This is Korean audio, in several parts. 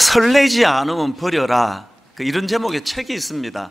설레지 않으면 버려라. 그 이런 제목의 책이 있습니다.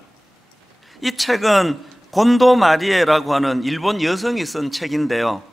이 책은 곤도 마리에라고 하는 일본 여성이 쓴 책인데요.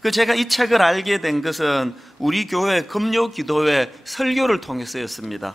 그 제가 이 책을 알게 된 것은 우리 교회 금요 기도회 설교를 통해서였습니다.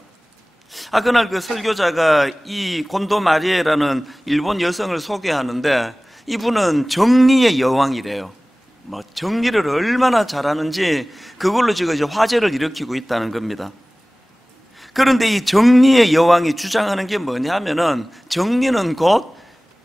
아 그날 그 설교자가 이 곤도 마리에라는 일본 여성을 소개하는데 이분은 정리의 여왕이래요. 뭐 정리를 얼마나 잘하는지 그걸로 지금 이제 화제를 일으키고 있다는 겁니다. 그런데 이 정리의 여왕이 주장하는 게 뭐냐면은 정리는 곧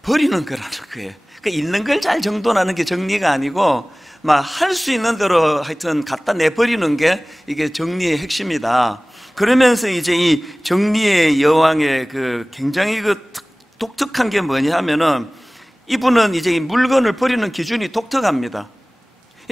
버리는 거라는 거예요. 그러니까 있는 걸 잘 정돈하는 게 정리가 아니고 막 할 수 있는 대로 하여튼 갖다 내버리는 게 이게 정리의 핵심이다. 그러면서 이제 이 정리의 여왕의 그 굉장히 그 독특한 게 뭐냐 하면은 이분은 이제 물건을 버리는 기준이 독특합니다.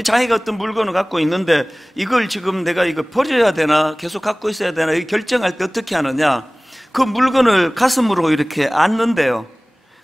자기가 어떤 물건을 갖고 있는데 이걸 지금 내가 이거 버려야 되나 계속 갖고 있어야 되나 결정할 때 어떻게 하느냐. 그 물건을 가슴으로 이렇게 안는데요.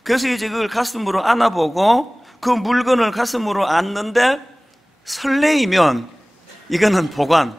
그래서 이제 그걸 가슴으로 안아보고 그 물건을 가슴으로 안는데 설레이면 이거는 보관.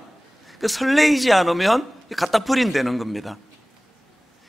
그 설레이지 않으면 갖다 버린다는 겁니다.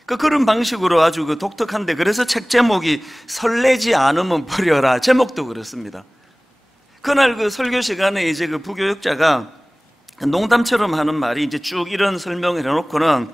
그 그런 방식으로 아주 그 독특한데 그래서 책 제목이 설레지 않으면 버려라 제목도 그렇습니다 그날 그 설교 시간에 이제 그 부교육자가 농담처럼 하는 말이 이제 쭉 이런 설명을 해놓고는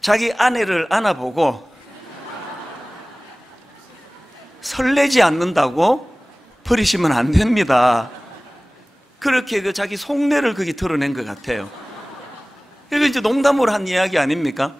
자기 아내를 안아보고 설레지 않는다고 버리시면 안 됩니다. 그렇게 그 자기 속내를 거기 드러낸 것 같아요. 이거 이제 농담으로 한 이야기 아닙니까?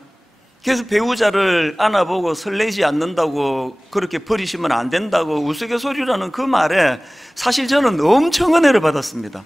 그래서 배우자를 안아보고 설레지 않는다고 그렇게 버리시면 안 된다고 우스갯소리라는 그 말에 사실 저는 엄청 은혜를 받았습니다.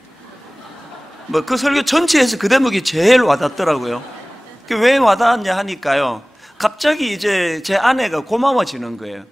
뭐 그 설교 전체에서 그 대목이 제일 와닿더라고요. 왜 와닿았냐 하니까요. 갑자기 이제 제 아내가 고마워지는 거예요.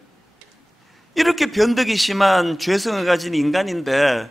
이렇게 변덕이 심한 죄성을 가진 인간인데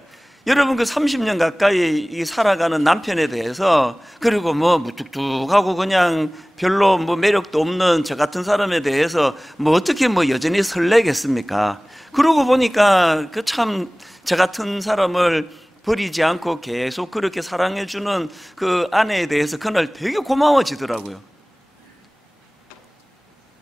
여러분 그 30년 가까이 살아가는 남편에 대해서 그리고 뭐 무뚝뚝하고 그냥 별로 뭐 매력도 없는 저 같은 사람에 대해서 뭐 어떻게 뭐 여전히 설레겠습니까? 그러고 보니까 그 참 저 같은 사람을 버리지 않고 계속 그렇게 사랑해주는 그 아내에 대해서 그날 되게 고마워지더라고요.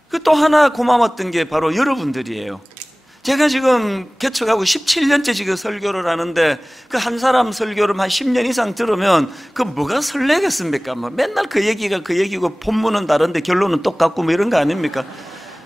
그 또 하나 고마웠던 게 바로 여러분들이에요. 제가 지금 개척하고 17년째 지금 설교를 하는데 그 한 사람 설교를 한 10년 이상 들으면 그 뭐가 설레겠습니까? 뭐 맨날 그 얘기가 그 얘기고 본문은 다른데 결론은 똑같고 뭐 이런 거 아닙니까?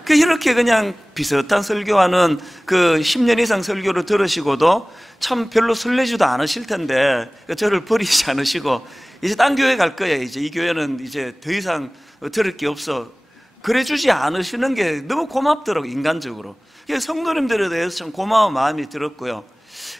그 이렇게 그냥 비슷한 설교하는 그 10년 이상 설교를 들으시고도 참 별로 설레지도 않으실 텐데 그 저를 버리지 않으시고 이제 딴 교회 갈 거예요. 이제 이 교회는 이제 더 이상 들을 게 없어. 그래 주지 않으시는 게 너무 고맙더라고 인간적으로. 성도님들에 대해서 참 고마운 마음이 들었고요.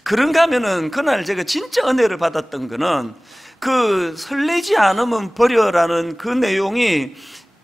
그런가 하면은 그날 제가 진짜 은혜를 받았던 거는 그 설레지 않으면 버려라는 그 내용이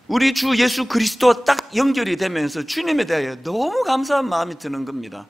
우리 주 예수 그리스도와 딱 연결이 되면서 주님에 대하여 너무 감사한 마음이 드는 겁니다.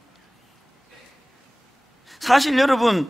사실 여러분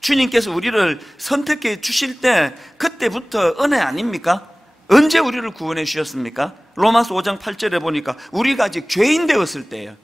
주님께서 우리를 선택해 주실 때 그때부터 은혜 아닙니까? 언제 우리를 구원해 주셨습니까? 로마서 5장 8절에 보니까 우리가 아직 죄인 되었을 때예요.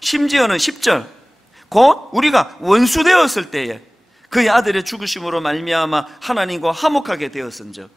심지어는 10절 곧 우리가 원수 되었을 때에 그의 아들의 죽으심으로 말미암아 하나님과 화목하게 되었은즉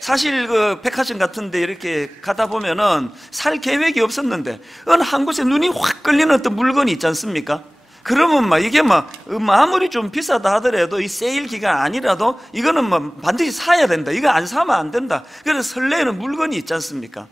사실 그 백화점 같은데 이렇게 가다 보면은 살 계획이 없었는데 어느 한 곳에 눈이 확 끌리는 어떤 물건이 있지 않습니까? 그러면 막 이게 막 아무리 좀 비싸다 하더라도 이 세일 기간 아니라도 이거는 뭐 반드시 사야 된다. 이거 안 사면 안 된다. 그래서 설레는 물건이 있지 않습니까?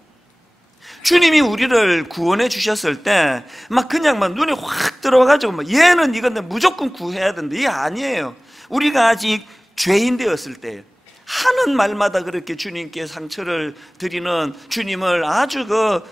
주님이 우리를 구원해 주셨을 때 막 그냥 막 눈에 확 들어가지고 막 얘는 이건 무조건 구해야 된다. 이게 아니에요. 우리가 아직 죄인 되었을 때 하는 말마다 그렇게 주님께 상처를 드리는 주님을 아주 그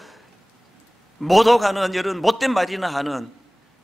못어가는 이런 못된 말이나 하는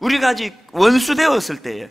우리가 아직 원수 되었을 때에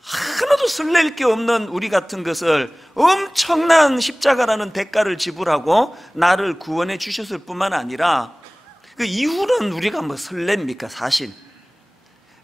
하나도 설렐 게 없는 우리 같은 것을 엄청난 십자가라는 대가를 지불하고 나를 구원해 주셨을 뿐만 아니라 그 이후는 우리가 뭐 설렙니까 사실?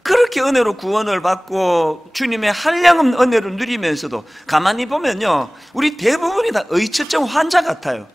그렇게 은혜로 구원을 받고 주님의 한량없는 은혜를 누리면서도 가만히 보면요 우리 대부분이 다 의처증 환자 같아요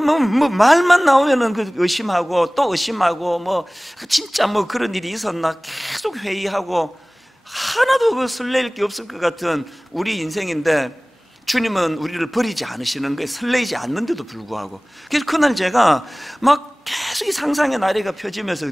뭐, 뭐 말만 나오면은 그 의심하고 또 의심하고 뭐 진짜 뭐 그런 일이 있었나 계속 회의하고 하나도 그 설레일 게 없을 것 같은 우리 인생인데 주님은 우리를 버리지 않으시는 거에 설레이지 않는데도 불구하고. 그래서 그날 제가 막 계속 이 상상의 나래가 펴지면서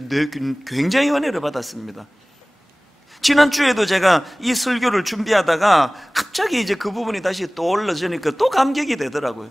굉장히 은혜를 받았습니다. 지난주에도 제가 이 설교를 준비하다가 갑자기 이제 그 부분이 다시 떠올라지니까 또 감격이 되더라고요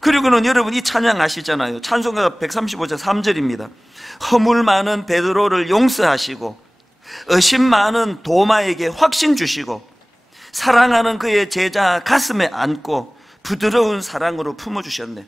그리고는 여러분 이 찬양 아시잖아요 찬송가 135장 3절입니다 허물 많은 베드로를 용서하시고 의심 많은 도마에게 확신 주시고 사랑하는 그의 제자 가슴에 안고 부드러운 사랑으로 품어 주셨네.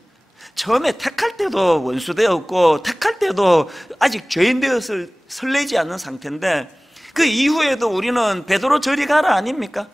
처음에 택할 때도 원수되었고 택할 때도 아직 죄인 되어서 설레지 않는 상태인데 그 이후에도 우리는 베드로 저리 가라 아닙니까?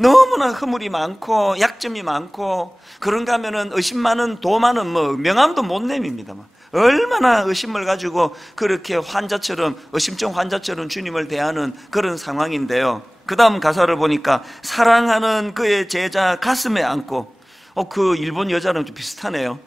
너무나 허물이 많고 약점이 많고 그런가 하면은 의심 많은 도마는 뭐 명함도 못 내밉니다. 얼마나 의심을 가지고 그렇게 환자처럼 의심증 환자처럼 주님을 대하는 그런 상황인데요. 그 다음 가사를 보니까 사랑하는 그의 제자 가슴에 안고 어, 그 일본 여자랑 좀 비슷하네요.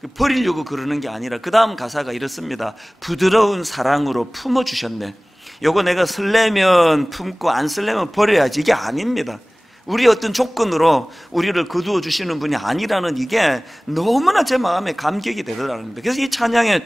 그 버리려고 그러는 게 아니라 그 다음 가사가 이렇습니다. 부드러운 사랑으로 품어주셨네. 요거 내가 설레면 품고 안 설레면 버려야지. 이게 아닙니다. 우리 어떤 조건으로 우리를 거두어 주시는 분이 아니라는 이게 너무나 제 마음에 감격이 되더라는 거예요. 그래서 이 찬양의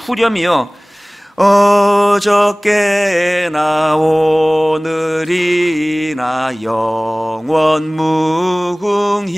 후렴이요. 어저께나 오늘이나 영원 무궁히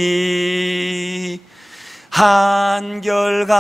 한결같은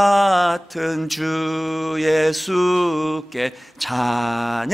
주 예수께 찬양합니다.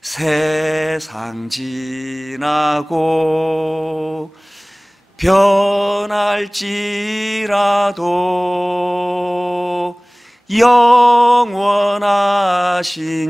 세상 지나고 변할지라도 영원하신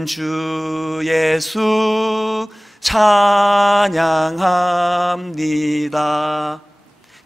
주 예수 찬양합니다.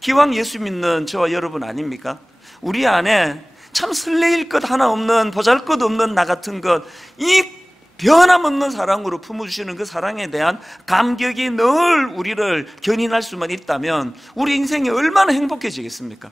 기왕 예수 믿는 저와 여러분 아닙니까? 우리 안에 참 설레일 것 하나 없는 보잘 것 없는 나 같은 것, 이 변함없는 사랑으로 품어주시는 그 사랑에 대한 감격이 늘 우리를 견인할 수만 있다면 우리 인생이 얼마나 행복해지겠습니까?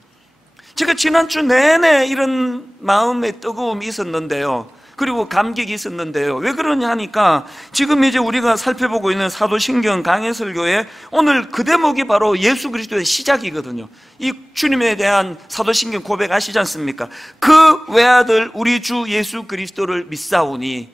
제가 지난주 내내 이런 마음의 뜨거움이 있었는데요. 그리고 감격이 있었는데요. 왜 그러냐 하니까 지금 이제 우리가 살펴보고 있는 사도신경 강해설교에 오늘 그 대목이 바로 예수 그리스도의 시작이거든요. 이 주님에 대한 사도신경 고백 아시지 않습니까? 그 외아들 우리 주 예수 그리스도를 믿사오니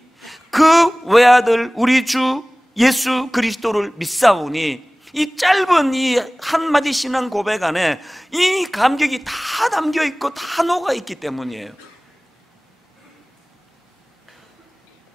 그 외아들 우리 주 예수 그리스도를 믿사오니 이 짧은 이 한마디 신앙 고백 안에 이 감격이 다 담겨 있고 다 녹아 있기 때문이에요.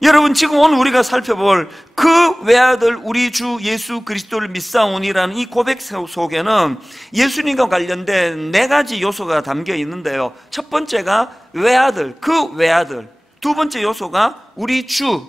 여러분 지금 오늘 우리가 살펴볼 그 외아들 우리 주 예수 그리스도를 믿사오니라는 이 고백 속에는 예수님과 관련된 네 가지 요소가 담겨 있는데요. 첫 번째가 외아들, 그 외아들. 두 번째 요소가 우리 주,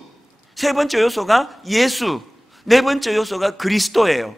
세 번째 요소가 예수, 네 번째 요소가 그리스도예요.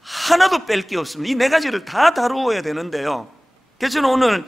하나도 뺄 게 없습니다. 이 네 가지를 다 다루어야 되는데요. 그래서 저는 오늘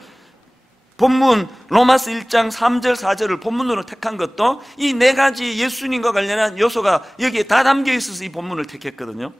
본문 로마스 1장 3절 4절을 본문으로 택한 것도 이 네 가지 예수님과 관련한 요소가 여기에 다 담겨 있어서 이 본문을 택했거든요.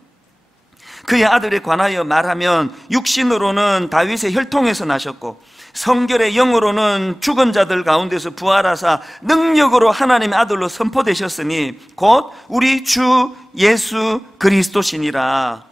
그의 아들에 관하여 말하면 육신으로는 다윗의 혈통에서 나셨고 성결의 영으로는 죽은 자들 가운데서 부활하사 능력으로 하나님의 아들로 선포되셨으니 곧 우리 주 예수 그리스도시니라.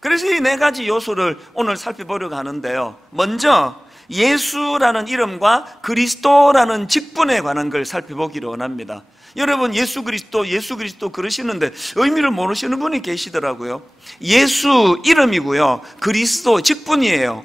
그래서 이 네 가지 요소를 오늘 살펴보려고 하는데요. 먼저 예수라는 이름과 그리스도라는 직분에 관한 걸 살펴보기를 원합니다. 여러분 예수 그리스도 예수 그리스도 그러시는데 의미를 모르시는 분이 계시더라고요. 예수 이름이고요. 그리스도 직분이에요.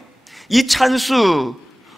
이찬수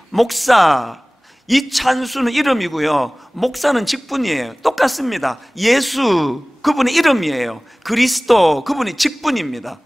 목사 이찬수는 이름이고요. 목사는 직분이에요. 똑같습니다. 예수 그분의 이름이에요. 그리스도 그분의 직분입니다.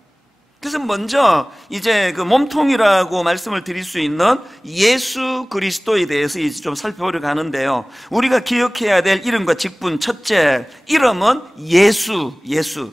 그래서 먼저 이제 그 몸통이라고 말씀을 드릴 수 있는 예수 그리스도에 대해서 이제 좀 살펴보려고 하는데요. 우리가 기억해야 될 이름과 직분 첫째, 이름은 예수, 예수.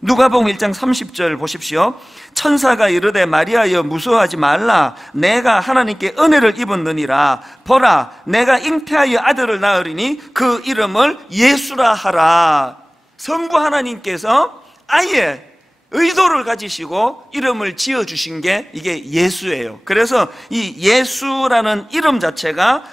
누가복음 1장 30절 보십시오. 천사가 이르되 마리아여 무서워하지 말라. 내가 하나님께 은혜를 입었느니라. 보라, 내가 잉태하여 아들을 낳으리니 그 이름을 예수라 하라. 성부 하나님께서 아예 의도를 가지시고 이름을 지어 주신 게 이게 예수예요. 그래서 이 예수라는 이름 자체가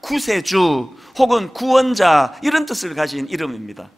구세주 혹은 구원자 이런 뜻을 가진 이름입니다.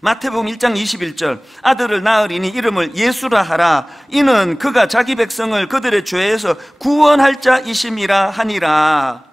마태복음 1장 21절 아들을 낳으리니 이름을 예수라 하라 이는 그가 자기 백성을 그들의 죄에서 구원할 자이심이라 하니라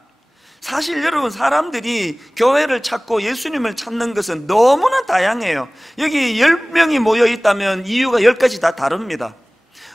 사실 여러분 사람들이 교회를 찾고 예수님을 찾는 것은 너무나 다양해요. 여기 10명이 모여 있다면 이유가 10가지 다 다릅니다.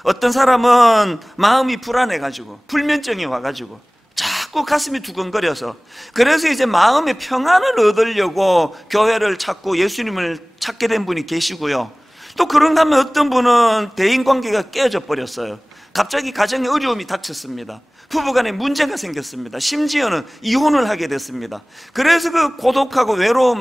어떤 사람은 마음이 불안해가지고 불면증이 와가지고 자꾸 가슴이 두근거려서 그래서 이제 마음의 평안을 얻으려고 교회를 찾고 예수님을 찾게 된 분이 계시고요. 또 그런가 하면 어떤 분은 대인관계가 깨져 버렸어요. 갑자기 가정에 어려움이 닥쳤습니다 부부간에 문제가 생겼습니다. 심지어는 이혼을 하게 됐습니다. 그래서 그 고독하고 외로운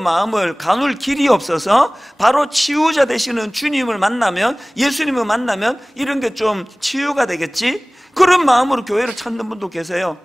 마음을 가눌 길이 없어서 바로 치유자 되시는 주님을 만나면 예수님을 만나면 이런 게 좀 치유가 되겠지? 그런 마음으로 교회를 찾는 분도 계세요.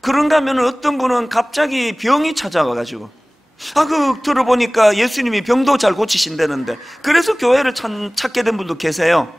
그런가 하면 어떤 분은 갑자기 병이 찾아와가지고 아, 그 들어보니까 예수님이 병도 잘 고치신다는데 그래서 교회를 찾, 찾게 된 분도 계세요.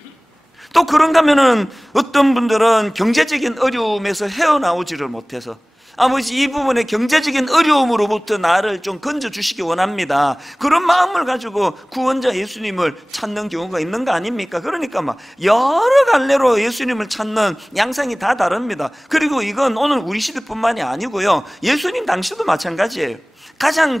또 그런가 하면은 어떤 분들은 경제적인 어려움에서 헤어나오지를 못해서 아버지 이 부분에 경제적인 어려움으로부터 나를 좀 건져 주시기 원합니다. 그런 마음을 가지고 구원자 예수님을 찾는 경우가 있는 거 아닙니까? 그러니까 막 여러 갈래로 예수님을 찾는 양상이 다 다릅니다. 그리고 이건 오늘 우리 시대뿐만이 아니고요. 예수님 당시도 마찬가지예요. 가장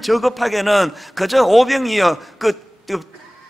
저급하게는 그저 오병이어 그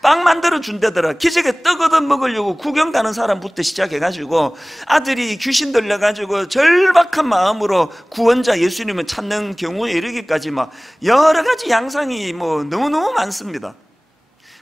빵 만들어 준다더라 기적에 떡 얻어 먹으려고 구경 가는 사람부터 시작해가지고 아들이 귀신 들려가지고 절박한 마음으로 구원자 예수님을 찾는 경우에 이르기까지 막 여러 가지 양상이 뭐 너무너무 많습니다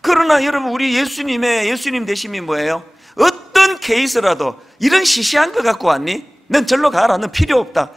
그러나 여러분 우리 예수님의 예수님 되심이 뭐예요? 어떤 케이스라도 이런 시시한 거 갖고 왔니? 넌 절로 가라 넌 필요 없다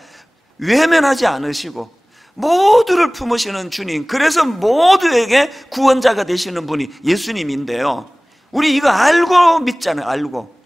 외면하지 않으시고 모두를 품으시는 주님 그래서 모두에게 구원자가 되시는 분이 예수님인데요. 우리 이거 알고 믿잖아요 알고.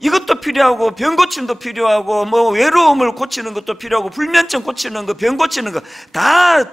이것도 필요하고 병 고침도 필요하고 뭐 외로움을 고치는 것도 필요하고 불면증 고치는 거, 병 고치는 거 다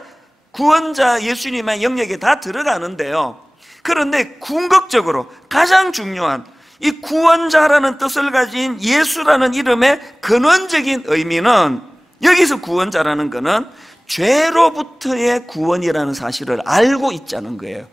구원자 예수님의 영역에 다 들어가는데요. 그런데 궁극적으로 가장 중요한 이 구원자라는 뜻을 가진 예수라는 이름의 근원적인 의미는 여기서 구원자라는 것은 죄로부터의 구원이라는 사실을 알고 있자는 거예요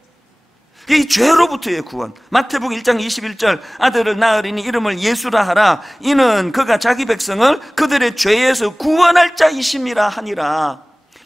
이 죄로부터의 구원 마태복 1장 21절 아들을 낳으리니 이름을 예수라 하라 이는 그가 자기 백성을 그들의 죄에서 구원할 자이심이라 하니라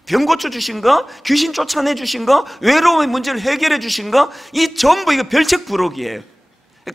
병 고쳐 주신 거, 귀신 쫓아내 주신 거, 외로움의 문제를 해결해 주신 거, 이 전부 이거 별책 부록이에요.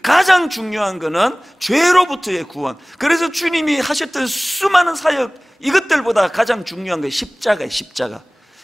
가장 중요한 거는 죄로부터의 구원. 그래서 주님이 하셨던 수많은 사역 이것들보다 가장 중요한 게 십자가예요 십자가.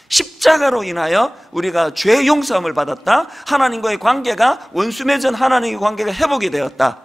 십자가로 인하여 우리가 죄 용서함을 받았다. 하나님과의 관계가 원수 맺은 하나님의 관계가 회복이 되었다.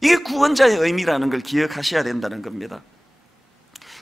이게 구원자의 의미라는 걸 기억하셔야 된다는 겁니다.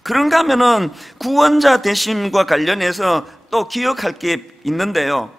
그런가 하면은 구원자 대심과 관련해서 또 기억할 게 있는데요.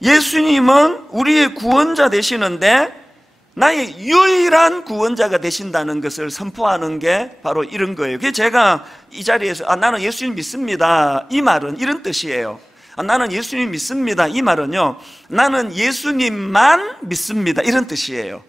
예수님은 우리의 구원자 되시는데 나의 유일한 구원자가 되신다는 것을 선포하는 게 바로 이런 거예요. 그래서 제가 이 자리에서 아, 나는 예수님 믿습니다. 이 말은 이런 뜻이에요. 아, 나는 예수님 믿습니다. 이 말은요. 나는 예수님만 믿습니다. 이런 뜻이에요.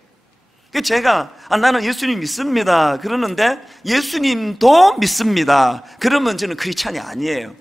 그 제가 아, 나는 예수님 믿습니다. 그러는데 예수님도 믿습니다. 그러면 저는 크리스찬이 아니에요.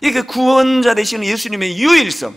이게 구원자 되시는 예수님의 유일성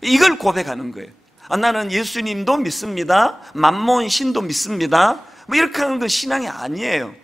이걸 고백하는 거예요. 아, 나는 예수님도 믿습니다. 만몬 신도 믿습니다. 뭐 이렇게 하는 건 신앙이 아니에요.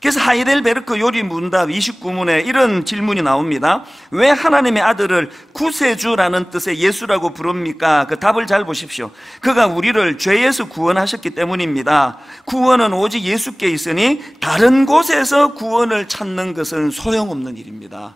그래서 하이델베르크 요리 문답 29문에 이런 질문이 나옵니다. 왜 하나님의 아들을 구세주라는 뜻의 예수라고 부릅니까? 그 답을 잘 보십시오. 그가 우리를 죄에서 구원하셨기 때문입니다. 구원은 오직 예수께 있으니 다른 곳에서 구원을 찾는 것은 소용없는 일입니다.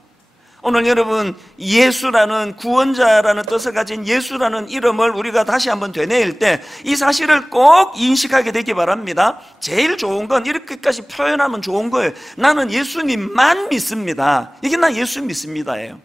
오늘 여러분 예수라는 구원자라는 뜻을 가진 예수라는 이름을 우리가 다시 한번 되뇌일 때 이 사실을 꼭 인식하게 되기 바랍니다. 제일 좋은 건 이렇게까지 표현하면 좋은 거예요 나는 예수님만 믿습니다. 이게 나 예수 믿습니다예요.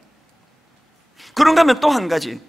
그런가 하면 또 한 가지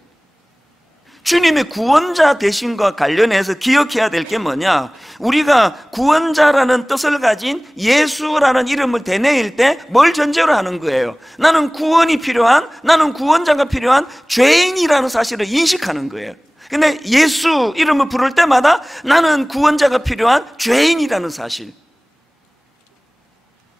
주님의 구원자 되신과 관련해서 기억해야 될 게 뭐냐? 우리가 구원자라는 뜻을 가진 예수라는 이름을 대내일 때 뭘 전제로 하는 거예요? 나는 구원이 필요한, 나는 구원자가 필요한 죄인이라는 사실을 인식하는 거예요. 근데 예수 이름을 부를 때마다 나는 구원자가 필요한 죄인이라는 사실.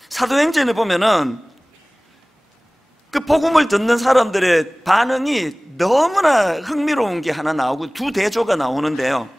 사도행전에 보면은 그 복음을 듣는 사람들의 반응이 너무나 흥미로운 게 하나 나오고 두 대조가 나오는데요.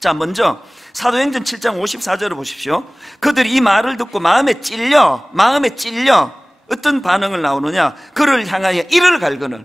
자, 먼저 사도행전 7장 54절을 보십시오. 그들이 이 말을 듣고 마음에 찔려, 마음에 찔려 어떤 반응을 나오느냐? 그를 향하여 이를 갈거늘.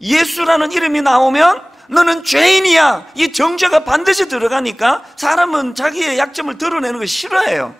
예수라는 이름이 나오면 너는 죄인이야. 이 정죄가 반드시 들어가니까 사람은 자기의 약점을 드러내는 걸 싫어해요.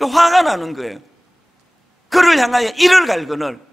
화가 나는 거예요. 그를 향하여 이를 갈거늘.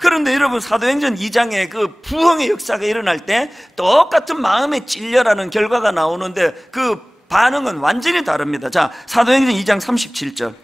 그런데 여러분 사도행전 2장에 그 부흥의 역사가 일어날 때 똑같은 마음에 찔려라는 결과가 나오는데 그 반응은 완전히 다릅니다. 자, 사도행전 2장 37절.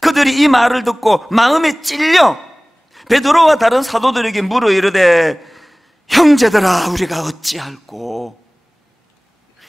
그들이 이 말을 듣고 마음에 찔려 베드로와 다른 사도들에게 물어 이르되 형제들아 우리가 어찌할꼬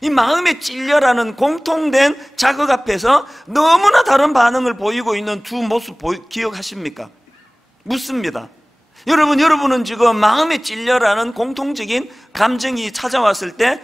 이 마음에 찔려라는 공통된 자극 앞에서 너무나 다른 반응을 보이고 있는 두 모습 기억하십니까? 묻습니다. 여러분, 여러분은 지금 마음에 찔려라는 공통적인 감정이 찾아왔을 때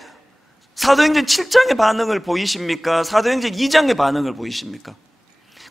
사도행전 7장의 반응을 보이십니까? 사도행전 2장의 반응을 보이십니까?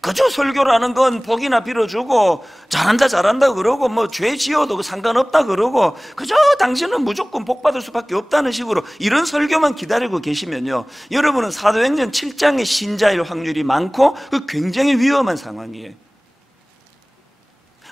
그저 설교라는 건 복이나 빌어주고 잘한다 잘한다 그러고 뭐 죄 지어도 상관없다 그러고 그저 당신은 무조건 복 받을 수밖에 없다는 식으로 이런 설교만 기다리고 계시면요 여러분은 사도행전 7장의 신자일 확률이 많고 그 굉장히 위험한 상황이에요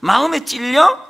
마음에 찔려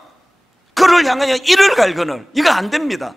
그를 향하여 이를 갈거늘 이거 안 됩니다.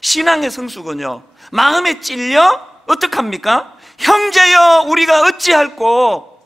신앙의 성수군요 마음에 찔려? 어떡합니까? 형제여 우리가 어찌할꼬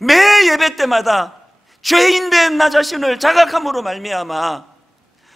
매 예배 때마다 죄인 된 나 자신을 자각함으로 말미암아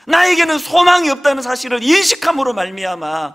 나에게는 소망이 없다는 사실을 인식함으로 말미암아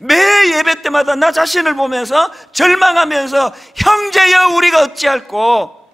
매 예배 때마다 나 자신을 보면서 절망하면서 형제여 우리가 어찌할꼬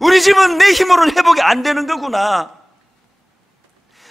우리 집은 내 힘으로는 회복이 안 되는 거구나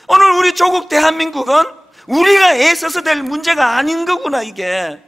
오늘 우리 조국 대한민국은 우리가 애써서 될 문제가 아닌 거구나 이게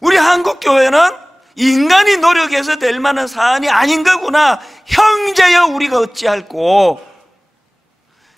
우리 한국 교회는 인간이 노력해서 될 만한 사안이 아닌 거구나. 형제여 우리가 어찌할꼬.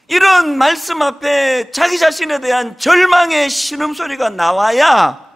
이런 말씀 앞에 자기 자신에 대한 절망의 신음소리가 나와야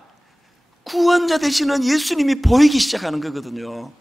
구원자 되시는 예수님이 보이기 시작하는 거거든요.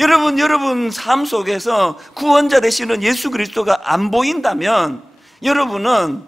여러분, 여러분 삶 속에서 구원자 되시는 예수 그리스도가 안 보인다면 여러분은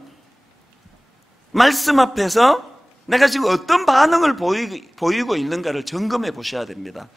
말씀 앞에서 내가 지금 어떤 반응을 보이고 있는가를 점검해 보셔야 됩니다.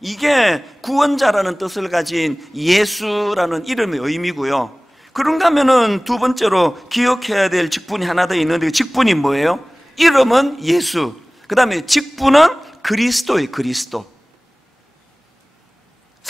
이게 구원자라는 뜻을 가진 예수라는 이름의 의미고요. 그런가 하면은 두 번째로 기억해야 될 직분이 하나 더 있는데 그 직분이 뭐예요? 이름은 예수. 그 다음에 직분은 그리스도의 그리스도.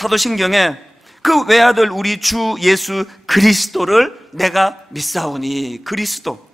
사도신경에 그 외아들 우리 주 예수 그리스도를 내가 믿사오니 그리스도.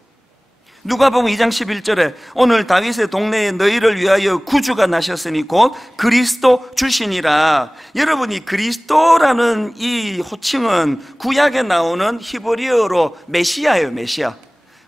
누가 보면 2장 11절에 오늘 다윗의 동네에 너희를 위하여 구주가 나셨으니 곧 그리스도 주시니라. 여러분이 그리스도라는 이 호칭은 구약에 나오는 히브리어로 메시아예요, 메시아.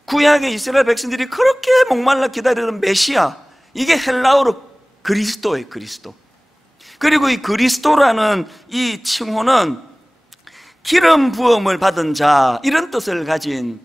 구약의 이스라엘 백성들이 그렇게 목말라 기다리는 메시아. 이게 헬라어로 그리스도예요, 그리스도. 그리고 이 그리스도라는 이 칭호는 기름 부음을 받은 자 이런 뜻을 가진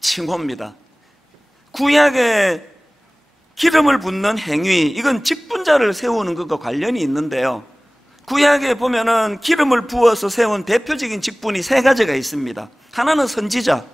칭호입니다. 구약에 기름을 붓는 행위, 이건 직분자를 세우는 것과 관련이 있는데요. 구약에 보면은 기름을 부어서 세운 대표적인 직분이 세 가지가 있습니다. 하나는 선지자,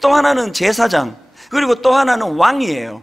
또 하나는 제사장, 그리고 또 하나는 왕이에요.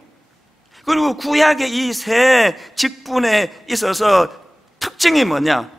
그리고 구약의 이 세 직분에 있어서 특징이 뭐냐?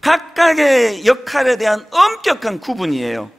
각각의 역할에 대한 엄격한 구분이에요.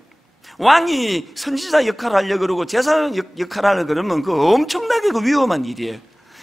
왕이 선지자 역할을 하려고 그러고 제사 역할을 하려고 그러면 그 엄청나게 그 위험한 일이에요.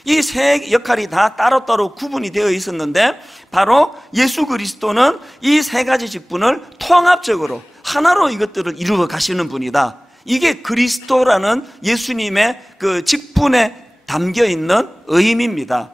이 세 역할이 다 따로따로 구분이 되어 있었는데 바로 예수 그리스도는 이 세 가지 직분을 통합적으로 하나로 이것들을 이루어 가시는 분이다. 이게 그리스도라는 예수님의 그 직분에 담겨 있는 의미입니다.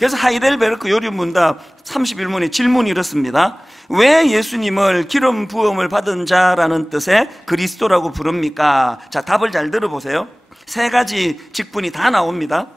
그래서 하이델베르크 요리문답 31문의 질문이 이렇습니다. 왜 예수님을 기름 부음을 받은 자라는 뜻의 그리스도라고 부릅니까? 자, 답을 잘 들어보세요. 세 가지 직분이 다 나옵니다.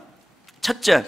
첫째,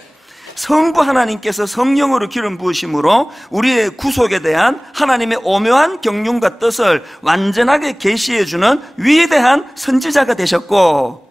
성부 하나님께서 성령으로 기름 부으심으로 우리의 구속에 대한 하나님의 오묘한 경륜과 뜻을 완전하게 계시해 주는 위대한 선지자가 되셨고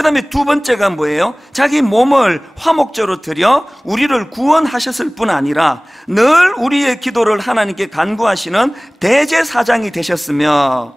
그 다음에 두 번째가 뭐예요? 자기 몸을 화목제로 드려 우리를 구원하셨을 뿐 아니라 늘 우리의 기도를 하나님께 간구하시는 대제사장이 되셨으며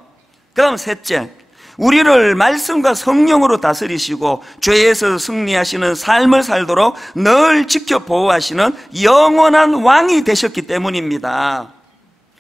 그 다음 셋째 우리를 말씀과 성령으로 다스리시고 죄에서 승리하시는 삶을 살도록 늘 지켜 보호하시는 영원한 왕이 되셨기 때문입니다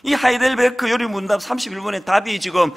이 하이델베르크 요리 문답 31번의 답이 지금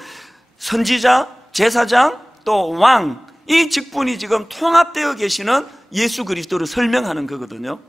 선지자, 제사장, 또 왕, 이 직분이 지금 통합되어 계시는 예수 그리스도를 설명하는 거거든요.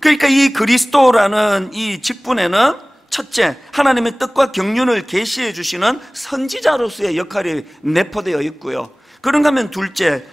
그러니까 이 그리스도라는 이 직분에는 첫째, 하나님의 뜻과 경륜을 계시해 주시는 선지자로서의 역할이 내포되어 있고요. 그런가 하면 둘째,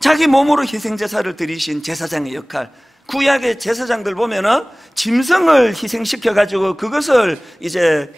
자기 몸으로 희생제사를 드리신 제사장의 역할. 구약의 제사장들 보면은 짐승을 희생시켜 가지고 그것을 이제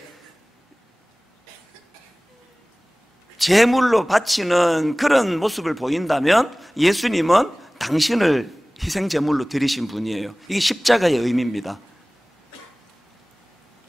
제물로 바치는 그런 모습을 보인다면 예수님은 당신을 희생 제물로 드리신 분이에요. 이게 십자가의 의미입니다.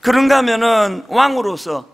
그런가 하면은 왕으로서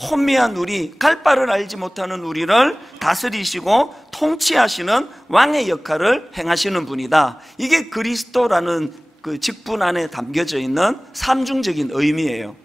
혼미한 우리, 갈 바를 알지 못하는 우리를 다스리시고 통치하시는 왕의 역할을 행하시는 분이다. 이게 그리스도라는 그 직분 안에 담겨져 있는 삼중적인 의미예요.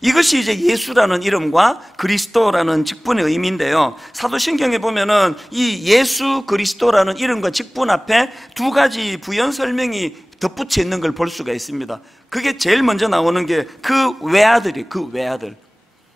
이것이 이제 예수라는 이름과 그리스도라는 직분의 의미인데요. 사도신경에 보면은 이 예수 그리스도라는 이름과 직분 앞에 두 가지 부연 설명이 덧붙여 있는 걸 볼 수가 있습니다. 그게 제일 먼저 나오는 게 그 외아들이 그 외아들.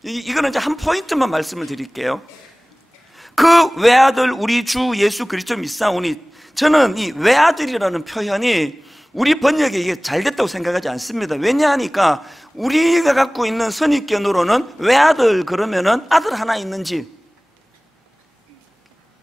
이거는 이제 한 포인트만 말씀을 드릴게요. 그 외아들 우리 주 예수 그리스도 믿사오니 저는 이 외아들이라는 표현이 우리 번역에 이게 잘 됐다고 생각하지 않습니다. 왜냐하니까 우리가 갖고 있는 선입견으로는 외아들 그러면은 아들 하나 있는지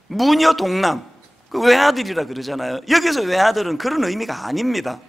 무녀 동남 그 외아들이라 그러잖아요. 여기서 외아들은 그런 의미가 아닙니다.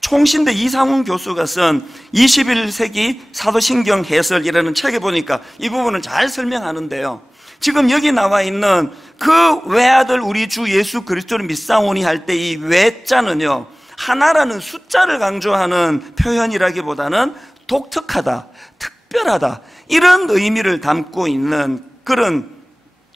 총신대 이상훈 교수가 쓴 21세기 사도신경 해설이라는 책에 보니까 이 부분을 잘 설명하는데요. 지금 여기 나와 있는 그 외아들 우리 주 예수 그리스도를 믿사오니 할 때 이 외자는요 하나라는 숫자를 강조하는 표현이라기보다는 독특하다, 특별하다 이런 의미를 담고 있는 그런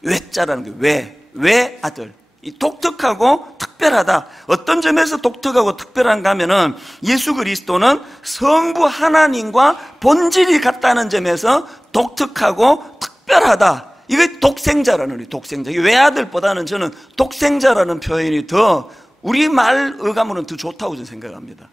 외자라는 게 외, 외아들 이 독특하고 특별하다. 어떤 점에서 독특하고 특별한가 하면은 예수 그리스도는 성부 하나님과 본질이 같다는 점에서 독특하고 특별하다. 이게 독생자라는 독생자. 외아들보다는 저는 독생자라는 표현이 더 우리 말 어감으로는 더 좋다고 저는 생각합니다.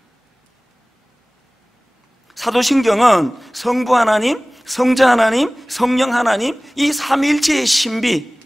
사도신경은 성부 하나님, 성자 하나님, 성령 하나님 이 삼일체의 신비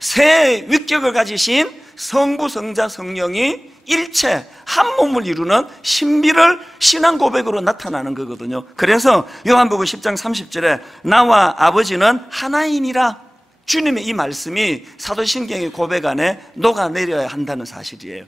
새 위격을 가지신 성부, 성자, 성령이 일체 한 몸을 이루는 신비를 신앙 고백으로 나타나는 거거든요. 그래서 요한복음 10장 30절에 나와 아버지는 하나이니라 주님의 이 말씀이 사도신경의 고백 안에 녹아내려야 한다는 사실이에요.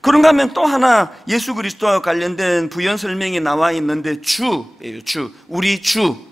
그런가 하면 또 하나 예수 그리스도와 관련된 부연 설명이 나와 있는데 주예요, 주. 우리 주.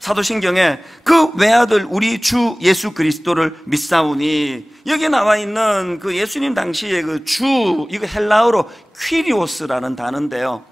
사도신경에 그 외아들 우리 주 예수 그리스도를 믿사오니 여기 나와 있는 그 예수님 당시의 그 주 이거 헬라어로 퀴리오스라는 단어인데요.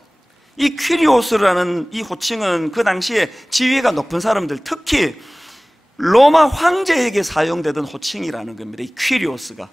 이 퀴리오스라는 이 호칭은 그 당시에 지위가 높은 사람들 특히 로마 황제에게 사용되던 호칭이라는 겁니다. 이 퀴리오스가.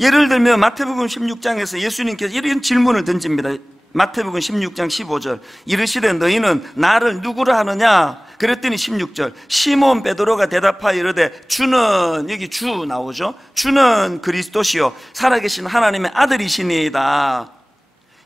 예를 들면 마태복음 16장에서 예수님께서 이런 질문을 던집니다. 마태복음 16장 15절. 이르시되 너희는 나를 누구라 하느냐? 그랬더니 16절. 시몬 베드로가 대답하여 이르되 주는 여기 주 나오죠? 주는 그리스도시요. 살아계신 하나님의 아들이시니이다.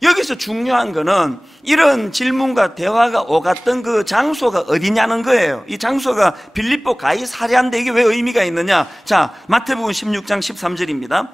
여기서 중요한 거는 이런 질문과 대화가 오갔던 그 장소가 어디냐는 거예요. 이 장소가 빌립보 가이사랴인데 이게 왜 의미가 있느냐? 자 마태복음 16장 13절입니다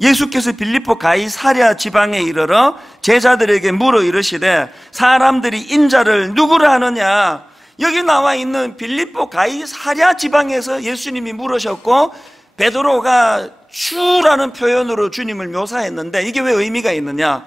예수께서 빌립보 가이사랴 지방에 이르러 제자들에게 물어 이르시되 사람들이 인자를 누구라 하느냐? 여기 나와 있는 빌립보 가이사랴 지방에서 예수님이 물으셨고 베드로가 주라는 표현으로 주님을 묘사했는데 이게 왜 의미가 있느냐?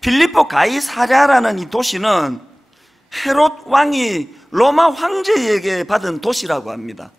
빌립보 가이사랴라는 이 도시는 헤롯 왕이 로마 황제에게 받은 도시라고 합니다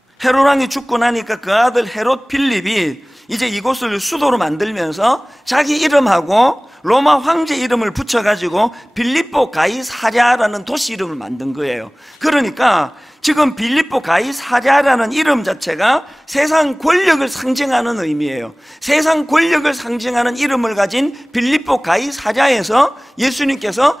헤롯 왕이 죽고 나니까 그 아들 헤롯 필립이 이제 이곳을 수도로 만들면서 자기 이름하고 로마 황제 이름을 붙여가지고 빌립보 가이사랴라는 도시 이름을 만든 거예요. 그러니까 지금 빌립보 가이사랴라는 이름 자체가 세상 권력을 상징하는 의미예요. 세상 권력을 상징하는 이름을 가진 빌립보 가이사랴에서 예수님께서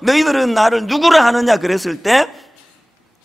너희들은 나를 누구라 하느냐 그랬을 때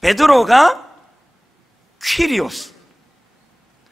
베드로가 퀴리오스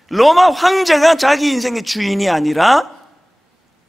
로마 황제가 자기 인생의 주인이 아니라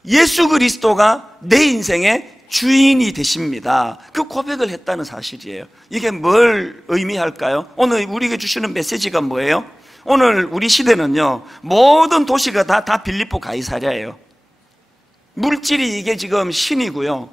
예수 그리스도가 내 인생의 주인이 되십니다. 그 고백을 했다는 사실이에요. 이게 뭘 의미할까요? 오늘 우리에게 주시는 메시지가 뭐예요? 오늘 우리 시대는요, 모든 도시가 다, 다 빌립보 가이사랴예요. 물질이 이게 지금 신이고요.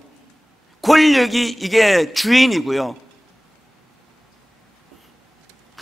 권력이 이게 주인이고요.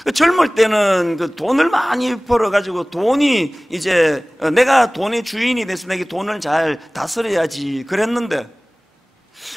그 젊을 때는 그 돈을 많이 벌어가지고 돈이 이제 어, 내가 돈의 주인이 돼서 내게 돈을 잘 다스려야지 그랬는데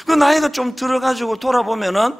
그 나이가 좀 들어가지고 돌아보면은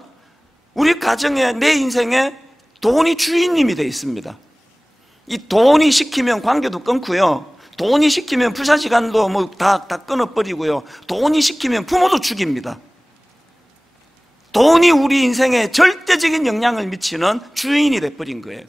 우리 가정에 내 인생에 돈이 주인님이 되어 있습니다. 이 돈이 시키면 관계도 끊고요. 돈이 시키면 부사 시간도 뭐 다 다 끊어버리고요. 돈이 시키면 부모도 죽입니다. 돈이 우리 인생에 절대적인 영향을 미치는 주인이 돼버린 거예요.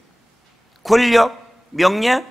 권력, 명예,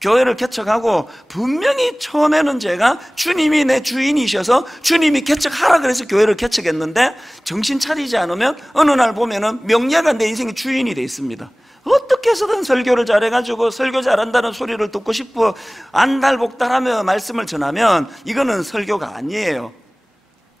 교회를 개척하고 분명히 처음에는 제가 주님이 내 주인이셔서 주님이 개척하라 그래서 교회를 개척했는데 정신 차리지 않으면 어느 날 보면은 명예가 내 인생의 주인이 돼 있습니다. 어떻게 해서든 설교를 잘해가지고 설교 잘한다는 소리를 듣고 싶어 안달복달하며 말씀을 전하면 이거는 설교가 아니에요.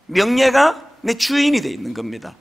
명예가 내 주인이 돼 있는 겁니다.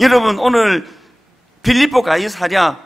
여러분 오늘 빌립보 가이사랴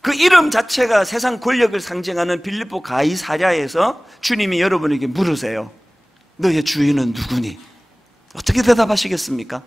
그 이름 자체가 세상 권력을 상징하는 빌립보 가이사랴에서 주님이 여러분에게 물으세요. 너의 주인은 누구니? 어떻게 대답하시겠습니까?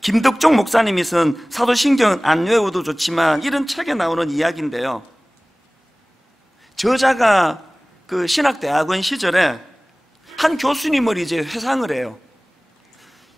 김덕종 목사님이 쓴 사도신경 안 외워도 좋지만 이런 책에 나오는 이야기인데요. 저자가 그 신학대학원 시절에 한 교수님을 이제 회상을 해요.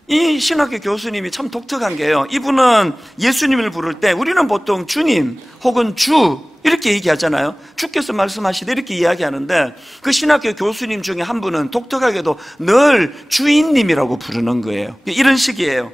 이 신학교 교수님이 참 독특한 게요. 이분은 예수님을 부를 때 우리는 보통 주님 혹은 주 이렇게 얘기하잖아요. 주께서 말씀하시되 이렇게 이야기하는데 그 신학교 교수님 중에 한 분은 독특하게도 늘 주인님이라고 부르는 거예요. 이런 식이에요.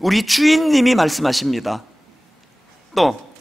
우리 주인님이 말씀하십니다. 또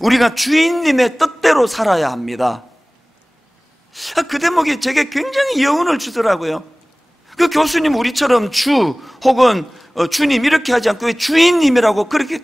우리가 주인님의 뜻대로 살아야 합니다. 아, 그 대목이 제게 굉장히 여운을 주더라고요. 그 교수님 우리처럼 주 혹은 어, 주님 이렇게 하지 않고 왜 주인님이라고 그렇게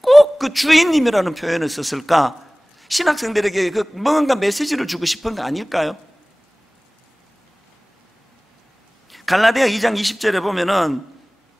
꼭 그 주인님이라는 표현을 썼을까? 신학생들에게 그 뭔가 메시지를 주고 싶은 거 아닐까요? 갈라디아 2장 20절에 보면은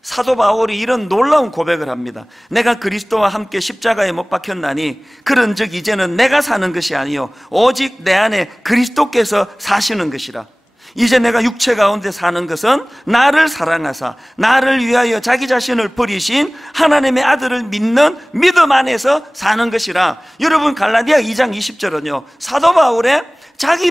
사도 바울이 이런 놀라운 고백을 합니다. 내가 그리스도와 함께 십자가에 못 박혔나니 그런즉 이제는 내가 사는 것이 아니요 오직 내 안에 그리스도께서 사시는 것이라. 이제 내가 육체 가운데 사는 것은 나를 사랑하사 나를 위하여 자기 자신을 버리신 하나님의 아들을 믿는 믿음 안에서 사는 것이라. 여러분 갈라디아 2장 20절은요. 사도 바울의 자기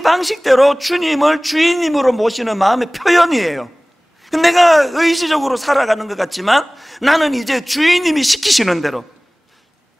방식대로 주님을 주인님으로 모시는 마음의 표현이에요. 내가 의지적으로 살아가는 것 같지만 나는 이제 주인님이 시키시는 대로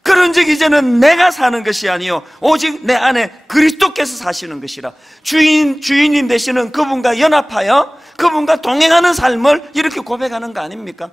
그런즉 이제는 내가 사는 것이 아니요 오직 내 안에 그리스도께서 사시는 것이라 주인 주인님 되시는 그분과 연합하여 그분과 동행하는 삶을 이렇게 고백하는 거 아닙니까?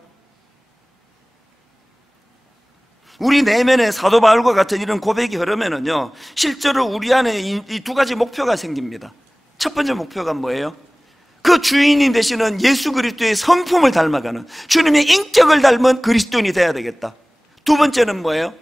우리 내면에 사도 바울과 같은 이런 고백이 흐르면은요 실제로 우리 안에 이 두 가지 목표가 생깁니다. 첫 번째 목표가 뭐예요? 그 주인이 되시는 예수 그리스도의 성품을 닮아가는 주님의 인격을 닮은 그리스도인이 되어야 되겠다. 두 번째는 뭐예요?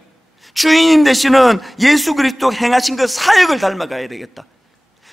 주인님 되시는 예수 그리스도 행하신 그 사역을 닮아가야 되겠다.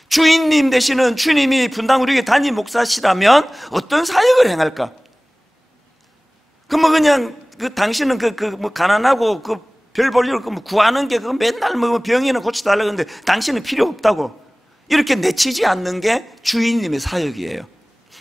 주인님 되시는 주님이 분당 우리에게 단임 목사시라면 어떤 사역을 행할까? 그뭐 그냥 그 당신은 그 그 뭐 가난하고 그 별 볼일 그뭐 구하는 게 그 맨날 뭐 병이나 고쳐달라 그러는데 당신은 필요 없다고 이렇게 내치지 않는 게 주인님의 사역이에요.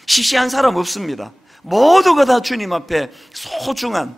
시시한 사람 없습니다. 모두가 다 주님 앞에 소중한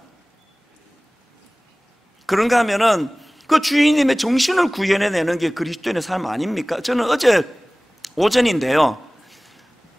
그런가 하면은 그 주인님의 정신을 구현해 내는 게 그리스도인의 삶 아닙니까? 저는 어제 오전인데요.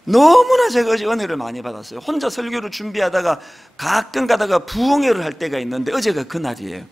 너무나 제가 어제 은혜를 많이 받았어요. 혼자 설교를 준비하다가 가끔 가다가 부흥회를 할 때가 있는데 어제가 그날이에요.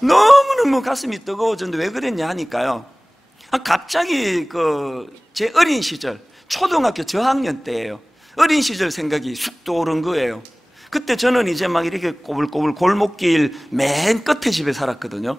너무너무 가슴이 뜨거워졌는데 왜 그랬냐 하니까요. 아, 갑자기 그 제 어린 시절, 초등학교 저학년 때예요. 어린 시절 생각이 쑥 떠오른 거예요. 그때 저는 이제 막 이렇게 꼬불꼬불 골목길 맨 끝에 집에 살았거든요.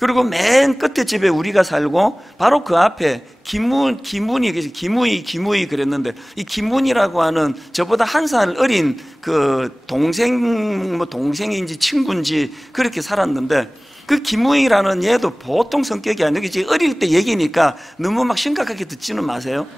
그리고 맨 끝에 집에 우리가 살고 바로 그 앞에 김문 김문이 김우희 김우희 그랬는데 이 김문이라고 하는 저보다 한 살 어린 그 동생 뭐 동생인지 친구인지 그렇게 살았는데 그 김우희라는 얘도 보통 성격이 아니고 이제 어릴 때 얘기니까 너무 막 심각하게 듣지는 마세요.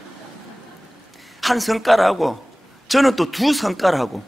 한 성깔하고 저는 또 두 성깔하고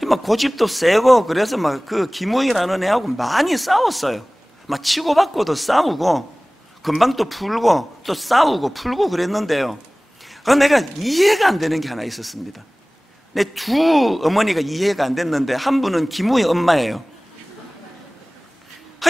막 고집도 세고 그래서 막 그 김우희라는 애하고 많이 싸웠어요. 막 치고받고도 싸우고 금방 또 풀고 또 싸우고 풀고 그랬는데요. 내가 이해가 안 되는 게 하나 있었습니다. 내 두 어머니가 이해가 안 됐는데 한 분은 김우희 엄마예요.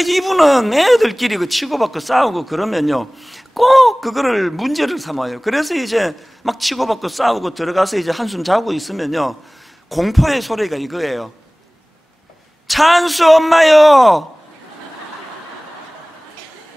이분은 애들끼리 그 치고받고 싸우고 그러면요. 꼭 그거를 문제를 삼아요. 그래서 이제 막 치고받고 싸우고 들어가서 이제 한숨 자고 있으면요. 공포의 소리가 이거예요. 찬수 엄마요!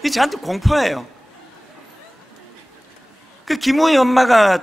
이 저한테 공포예요. 그 김우희 엄마가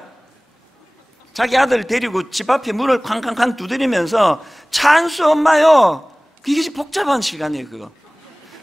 자기 아들 데리고 집 앞에 문을 쾅쾅쾅 두드리면서 찬수 엄마요. 이게 복잡한 시간이에요, 그거.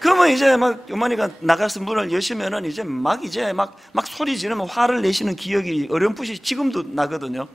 그러면 이제 막 어머니가 나가서 문을 여시면은 이제 막 이제 막, 막 소리 지르면 화를 내시는 기억이 어렴풋이 지금도 나거든요.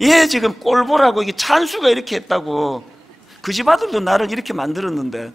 얘 지금 꼴보라고 이게 찬수가 이렇게 했다고 그 집 아들도 나를 이렇게 만들었는데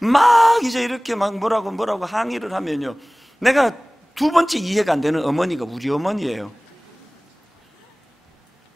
막 이제 이렇게 막 뭐라고 뭐라고 항의를 하면요. 내가 두 번째 이해가 안 되는 어머니가 우리 어머니예요.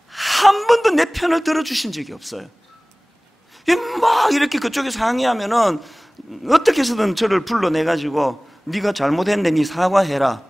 한 번도 내 편을 들어주신 적이 없어요. 막 이렇게 그쪽에서 항의하면은 어떻게 해서든 저를 불러내가지고 네가 잘못했네, 네 사과해라.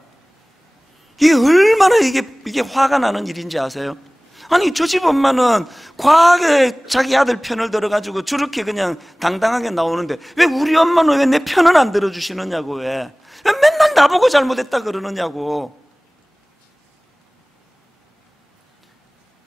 이게 얼마나 이게, 이게 화가 나는 일인지 아세요? 아니 저 집 엄마는 과하게 자기 아들 편을 들어가지고 저렇게 그냥 당당하게 나오는데 왜 우리 엄마는 왜 내 편을 안 들어주시느냐고 왜? 왜 맨날 나보고 잘못했다 그러느냐고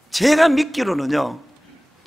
제가 믿기로는요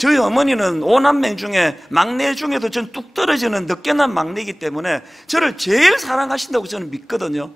저희 어머니는 오남매 중에 막내 중에도 전 뚝 떨어지는 늦게 난 막내이기 때문에 저를 제일 사랑하신다고 저는 믿거든요.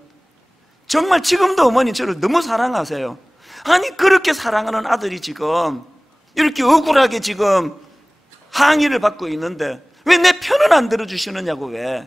정말 지금도 어머니 저를 너무 사랑하세요. 아니 그렇게 사랑하는 아들이 지금 이렇게 억울하게 지금 항의를 받고 있는데 왜 내 편을 안 들어주시느냐고 왜?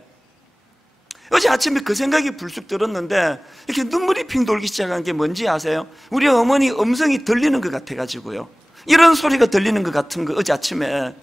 어제 아침에 그 생각이 불쑥 들었는데 이렇게 눈물이 핑 돌기 시작한 게 뭔지 아세요? 우리 어머니 음성이 들리는 것 같아가지고요 이런 소리가 들리는 것 같은 거 어제 아침에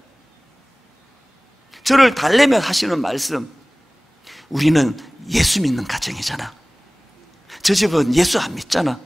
저를 달래며 하시는 말씀 우리는 예수 믿는 가정이잖아 저 집은 예수 안 믿잖아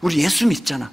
우리 예수 믿잖아.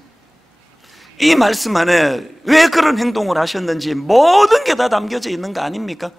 이 말씀 안에 왜 그런 행동을 하셨는지 모든 게 다 담겨져 있는 거 아닙니까?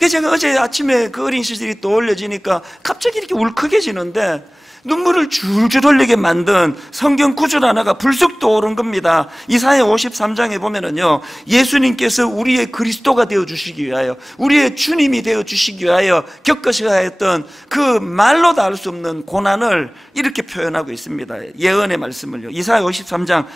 제가 어제 아침에 그 어린 시절이 떠올려지니까 갑자기 이렇게 울컥해지는데 눈물을 줄줄 흘리게 만든 성경 구절 하나가 불쑥 떠오른 겁니다. 이사야 53장에 보면은요, 예수님께서 우리의 그리스도가 되어 주시기 위하여, 우리의 주님이 되어 주시기 위하여 겪으셔야 했던 그 말로 다알수 없는 고난을 이렇게 표현하고 있습니다. 예언의 말씀을요. 이사야 53장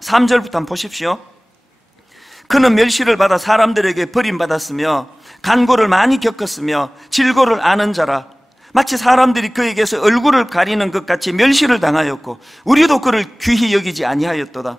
3절부터 한번 보십시오. 그는 멸시를 받아 사람들에게 버림받았으며 간고를 많이 겪었으며 질고를 아는 자라 마치 사람들이 그에게서 얼굴을 가리는 것 같이 멸시를 당하였고 우리도 그를 귀히 여기지 아니하였도다.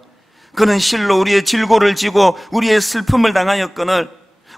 그는 실로 우리의 질고를 지고 우리의 슬픔을 당하였거늘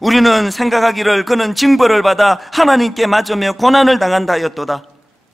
우리는 생각하기를 그는 징벌을 받아 하나님께 맞으며 고난을 당한다 하였도다.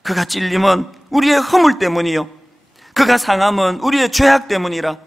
그가 찔림은 우리의 허물 때문이요. 그가 상함은 우리의 죄악 때문이라.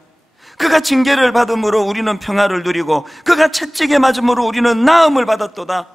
그가 징계를 받음으로 우리는 평화를 누리고 그가 채찍에 맞음으로 우리는 나음을 받았도다.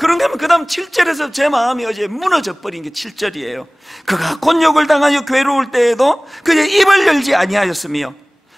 그런가 하면 그 다음 7절에서 제 마음이 어제 무너져 버린 게 7절이에요. 그가 곤욕을 당하여 괴로울 때에도 그의 입을 열지 아니하였으며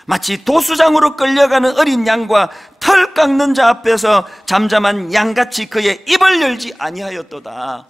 마치 도수장으로 끌려가는 어린 양과 털 깎는 자 앞에서 잠잠한 양같이 그의 입을 열지 아니하였도다.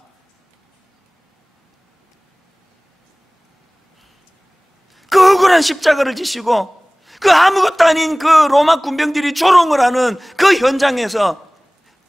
그 억울한 십자가를 지시고 그 아무것도 아닌 그 로마 군병들이 조롱을 하는 그 현장에서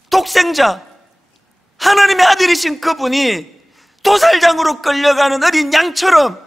독생자 하나님의 아들이신 그분이 도살장으로 끌려가는 어린 양처럼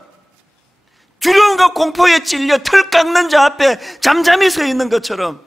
두려움과 공포에 찔려 털 깎는 자 앞에 잠잠히 서 있는 것처럼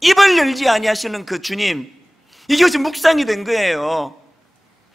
입을 열지 아니하시는 그 주님 어제 묵상이 된 거예요.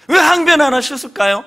왜 항변 안 하셨을까요?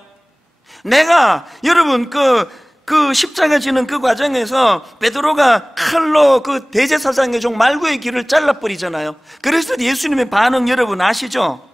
내가 여러분 그, 그 십자가 지는 그 과정에서 베드로가 칼로 그 대제사장의 종 말구의 길을 잘라버리잖아요. 그래서 예수님의 반응 여러분 아시죠?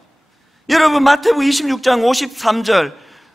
여러분 마태복 26장 53절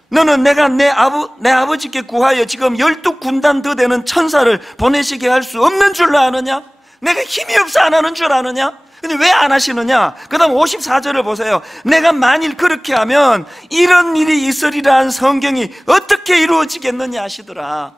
너는 내가 내, 아버, 내 아버지께 구하여 지금 열두 군단 더 되는 천사를 보내시게 할 수 없는 줄로 아느냐? 내가 힘이 없어 안 하는 줄 아느냐? 근데 왜 안 하시느냐? 그 다음 54절을 보세요. 내가 만일 그렇게 하면 이런 일이 있으리라는 성경이 어떻게 이루어지겠느냐 하시더라.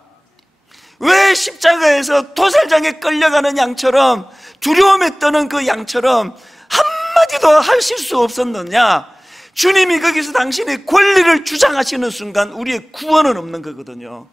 왜 십자가에서 도살장에 끌려가는 양처럼 두려움에 떠는 그 양처럼 한마디도 하실 수 없었느냐? 주님이 거기서 당신의 권리를 주장하시는 순간 우리의 구원은 없는 거거든요.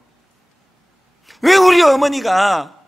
왜 우리 어머니가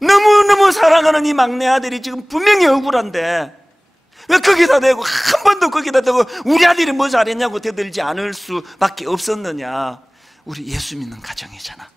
너무너무 사랑하는 이 막내 아들이 지금 분명히 억울한데 왜 거기다 대고 한 번도 거기다 대고 우리 아들이 뭐 잘했냐고 대들지 않을 수밖에 없었느냐? 우리 예수 믿는 가정이잖아.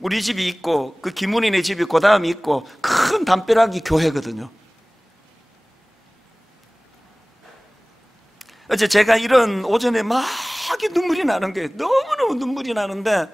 우리 집이 있고 그 김문인의 집이 그 다음이 있고 큰 담벼락이 교회거든요 어제 제가 이런 오전에 막 눈물이 나는 게 너무너무 눈물이 나는데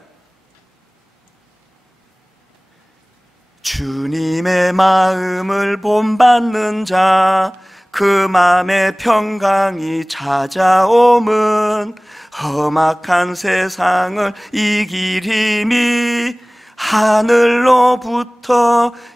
주님의 마음을 본받는 자, 그 마음의 평강이 찾아옴은 험악한 세상을 이길 힘이 하늘로부터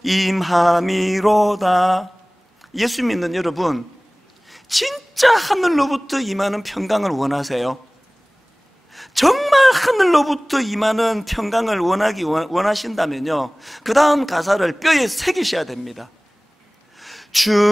임함이로다. 예수 믿는 여러분, 진 짜 하늘로부터 임하는 평강을 원하세요? 정말 하늘로부터 임하는 평강을 원하기 원하신다면요. 그 다음 가사를 뼈에 새기셔야 됩니다. 주님의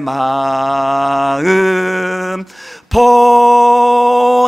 마음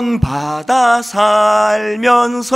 본받아 살면서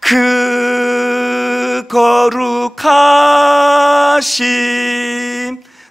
그 거룩하심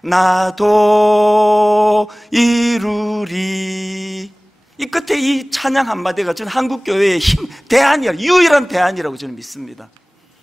나도 이루리 이 끝에 이 찬양 한마디가 저는 한국 교회의 힘, 대안이야. 유일한 대안이라고 저는 믿습니다.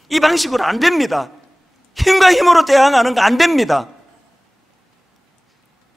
이 방식으로 안 됩니다. 힘과 힘으로 대항하는 거 안 됩니다.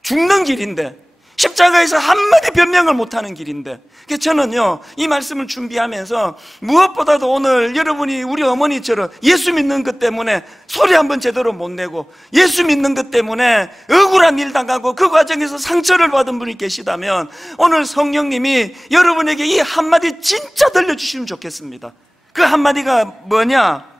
죽는 길인데. 십자가에서 한마디 변명을 못하는 길인데. 저는요 이 말씀을 준비하면서 무엇보다도 오늘 여러분이 우리 어머니처럼 예수 믿는 것 때문에 소리 한번 제대로 못 내고 예수 믿는 것 때문에 억울한 일 당하고 그 과정에서 상처를 받은 분이 계시다면 오늘 성령님이 여러분에게 이 한마디 진짜 들려주시면 좋겠습니다. 그 한마디가 뭐냐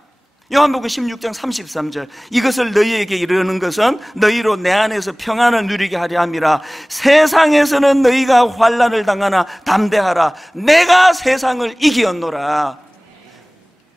요한복음 16장 33절 이것을 너희에게 이르는 것은 너희로 내 안에서 평안을 누리게 하려 함이라. 세상에서는 너희가 환란을 당하나 담대하라. 내가 세상을 이기었노라.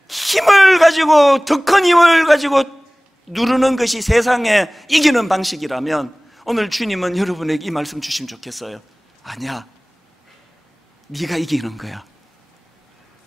힘을 가지고 더 큰 힘을 가지고 누르는 것이 세상에 이기는 방식이라면 오늘 주님은 여러분에게 이 말씀 주시면 좋겠어요. 아니야. 네가 이기는 거야.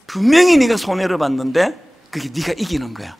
분명히 네가 손해를 봤는데 그게 네가 이기는 거야.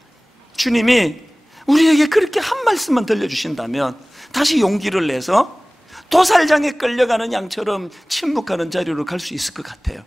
주님이 우리에게 그렇게 한 말씀만 들려주신다면 다시 용기를 내서 도살장에 끌려가는 양처럼 침묵하는 자리로 갈 수 있을 것 같아요.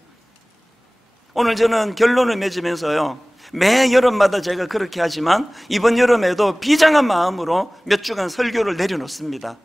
오늘 저는 결론을 맺으면서요. 매 여름마다 제가 그렇게 하지만 이번 여름에도 비장한 마음으로 몇 주간 설교를 내려놓습니다.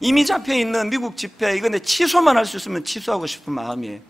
이미 잡혀 있는 미국 집회 내 취소만 할 수 있으면 취소하고 싶은 마음이에요.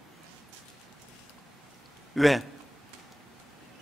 왜?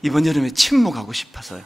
이번 여름에 침묵하고 싶어서요.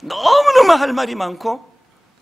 너무너무 할 말이 많고,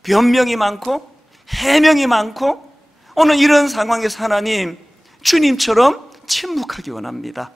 변명이 많고, 해명이 많고, 오늘 이런 상황에서 하나님, 주님처럼 침묵하기 원합니다.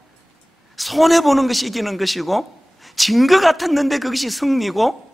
손해 보는 것이 이기는 것이고, 진 것 같았는데 그것이 승리고,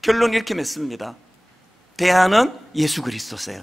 결론 이렇게 맺습니다. 대안은 예수 그리스도세요.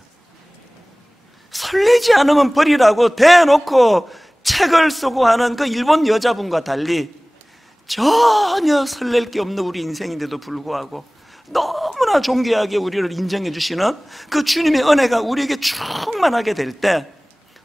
설레지 않으면 버리라고 대놓고 책을 쓰고 하는 그 일본 여자분과 달리 전혀 설렐 게 없는 우리 인생인데도 불구하고 너무나 존귀하게 우리를 인정해 주시는 그 주님의 은혜가 우리에게 충만하게 될 때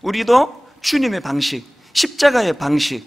우리도 주님의 방식, 십자가의 방식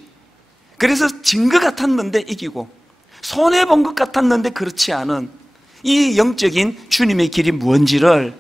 그래서 진 것 같았는데 이기고 손해본 것 같았는데 그렇지 않은 이 영적인 주님의 길이 무언지를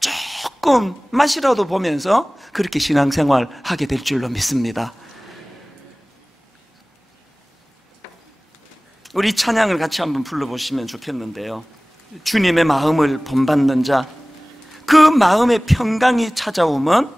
조금 맛이라도 보면서 그렇게 신앙생활 하게 될 줄로 믿습니다. 우리 찬양을 같이 한번 불러보시면 좋겠는데요. 주님의 마음을 본받는 자, 그 마음의 평강이 찾아오면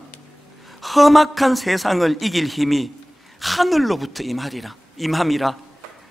험악한 세상을 이길 힘이 하늘로부터 임하리라, 임함이라.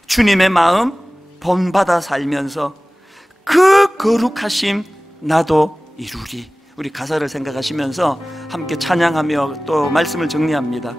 주님의 마음 본받아 살면서 그 거룩하심 나도 이루리. 우리 가사를 생각하시면서 함께 찬양하며 또 말씀을 정리합니다.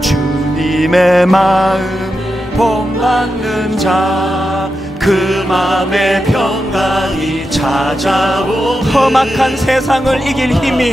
주님의 마음 본받는 자, 그 마음의 평강이 찾아오 험악한 세상을 이길 힘이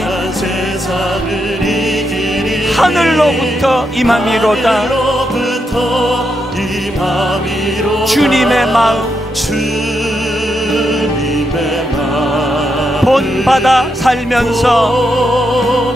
하늘로부터 임함이로다. 주님의 마음. 주님의 마음. 본받아 살면서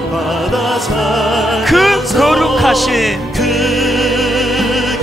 본받아 살그 거룩하신 그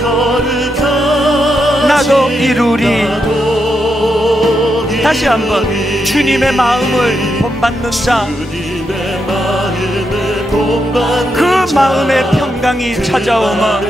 거룩한 나도 이루리. 다시 한번 주님의 마음을 본받는 자. 그 주님의 마음을 본받는 그 마음의 평강이 찾아오면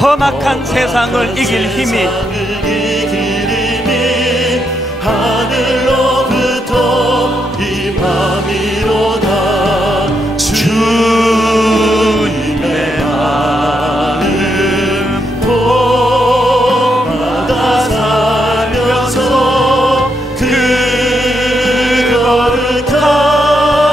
험악한 세상을 이길 힘이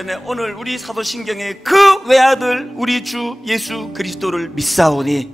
전에 오늘 우리 사도신경의 그 외아들 우리 주 예수 그리스도를 믿사오니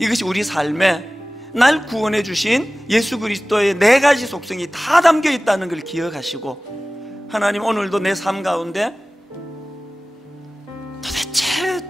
이것이 우리 삶에 날 구원해 주신 예수 그리스도의 네 가지 속성이 다 담겨 있다는 걸 기억하시고 하나님 오늘도 내 삶 가운데 도대체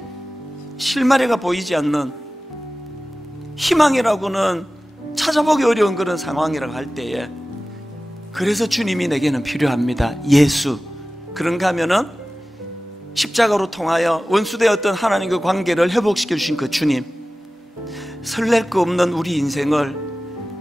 실마리가 보이지 않는 희망이라고는 찾아보기 어려운 그런 상황이라고 할 때에 그래서 주님이 내게는 필요합니다. 예수. 그런가 하면은 십자가로 통하여 원수되었던 하나님과 관계를 회복시켜 주신 그 주님. 설렐 거 없는 우리 인생을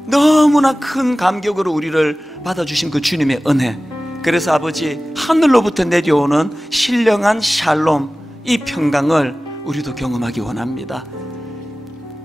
너무나 큰 감격으로 우리를 받아주신 그 주님의 은혜. 그래서 아버지 하늘로부터 내려오는 신령한 샬롬 이 평강을 우리도 경험하기 원합니다.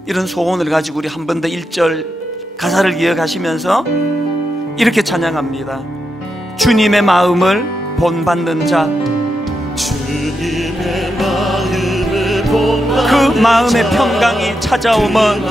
이런 소원을 가지고 우리 한 번 더 1절 가사를 이어가시면서 이렇게 찬양합니다. 주님의 마음을 본받는 자, 주님의 마음을 본받는 그 마음의 평강이 찾아오면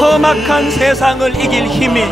험악한 세상을 이길 힘이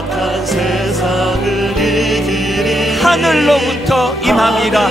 하늘로부터 임함이라.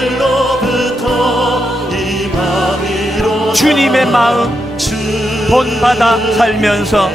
주님의 마음 본받아 살면서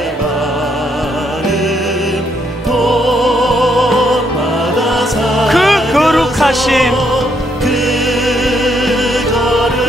거룩하신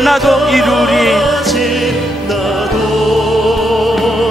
나도 이루리.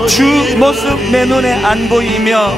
주 모습 내 눈에 안 보이며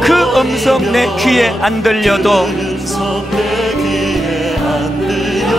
그 음성 내 귀에 안 들려도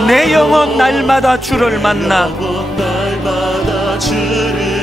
내 영혼 날마다 주를 만나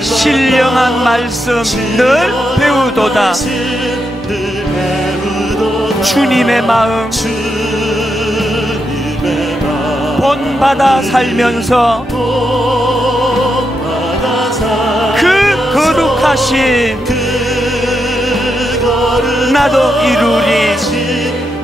신령한 말씀 늘 배우도다 주님의 마음. 주님의 마음 본받아 살면서 본받아 살그 거룩하신 그 거룩 나도 이루리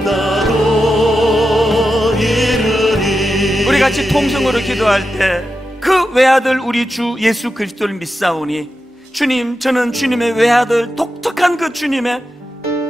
나도 이루리. 우리 같이 통성으로 기도할 때 그 외아들 우리 주 예수 그리스도를 믿사오니 주님 저는 주님의 외아들 독특한 그 주님의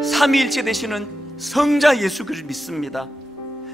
삼위일체 되시는 성자 예수 그리스도 믿습니다.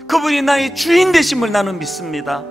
그분이 나의 주인 되심을 나는 믿습니다.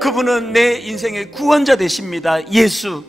그분은 내 인생의 구원자 되십니다. 예수.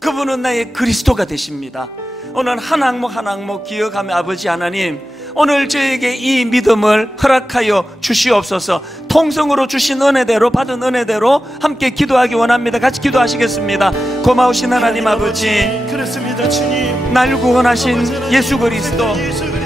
그분은 나의 그리스도가 되십니다. 오늘 한 항목 한 항목 기억하며 아버지 하나님 오늘 저에게 이 믿음을 허락하여 주시옵소서. 통성으로 주신 은혜대로 받은 은혜대로 함께 기도하기 원합니다. 같이 기도하시겠습니다. 고마우신 하나님 아버지. 그렇습니다 주님. 날 구원하신 예수 그리스도. 예수 그리스도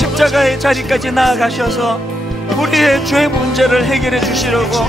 십자가의 자리까지 나아가셔서 우리의 죄 문제를 해결해 주시려고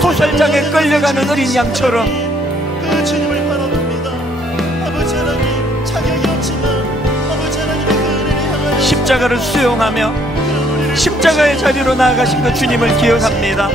도살장에 끌려가는 어린 양처럼 십자가를 수용하며 십자가의 자리로 나아가신 그 주님을 기억합니다.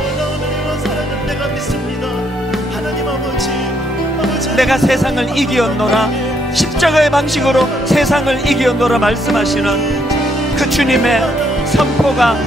내가 세상을 이기었노라 십자가의 방식으로 세상을 이기었노라 말씀하시는 그 주님의 선포가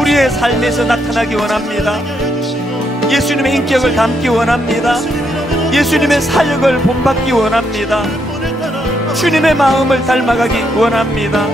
우리의 삶에서 나타나기 원합니다. 예수님의 인격을 담기 원합니다. 예수님의 사역을 본받기 원합니다. 주님의 마음을 닮아가기 원합니다.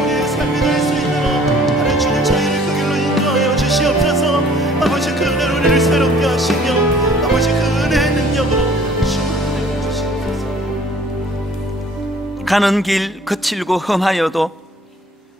가는 길 거칠고 험하여도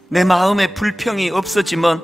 내 마음에 불평이 없어지면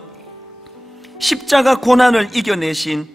십자가 고난을 이겨내신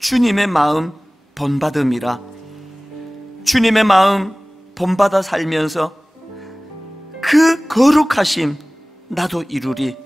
주님의 마음 본받음이라. 주님의 마음 본받아 살면서 그 거룩하심 나도 이루리.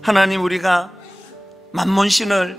하나님 우리가 만몬신을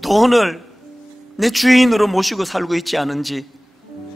돈을 내 주인으로 모시고 살고 있지 않은지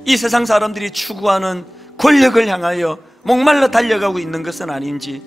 이 세상 사람들이 추구하는 권력을 향하여 목말라 달려가고 있는 것은 아닌지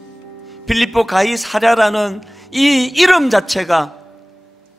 빌립보 가이사랴라는 이 이름 자체가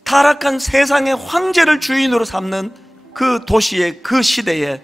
타락한 세상의 황제를 주인으로 삼는 그 도시의 그 시대에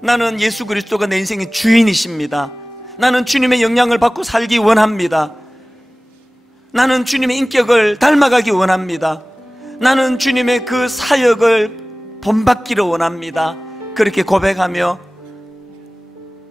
나는 예수 그리스도가 내 인생의 주인이십니다. 나는 주님의 영향을 받고 살기 원합니다. 나는 주님의 인격을 닮아가기 원합니다. 나는 주님의 그 사역을 본받기를 원합니다. 그렇게 고백하며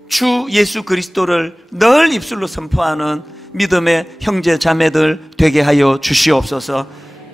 주 예수 그리스도를 늘 입술로 선포하는 믿음의 형제 자매들 되게 하여 주시옵소서.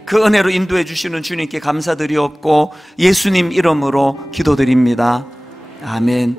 그 은혜로 인도해 주시는 주님께 감사드리옵고 예수님 이름으로 기도드립니다. 아멘.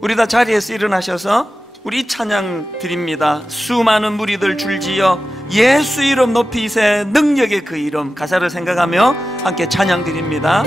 우리 다 자리에서 일어나셔서 우리 이 찬양 드립니다. 수많은 무리들 줄지어 예수 이름 높이세 능력의 그 이름 가사를 생각하며 함께 찬양 드립니다.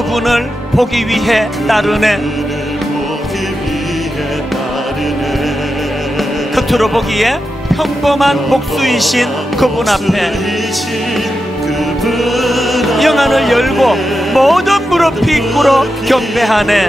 그분을 보기 위해 따르네. 겉으로 보기에 평범한 목수이신 그분 앞에 영안을 열고 모든 무릎이 꿇어 경배하네.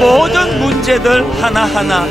모든 문제들 하나하나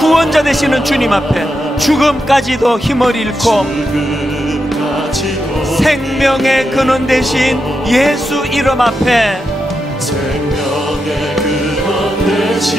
구원자 되시는 주님 앞에 죽음까지도 힘을 잃고 생명의 근원 되신 예수 이름 앞에. 생명의 근원 되신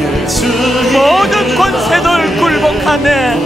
예수 모든 권세들 굴복하네.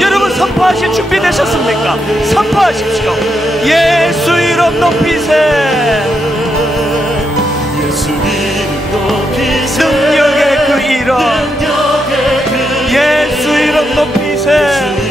여러분 선포하실 준비 되셨습니까? 선포하십시오. 예수 이름 높이세. 예수 이름 높이세. 능력의 그 이름. 그 예수 이름 높이세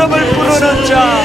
이름을 부르는 자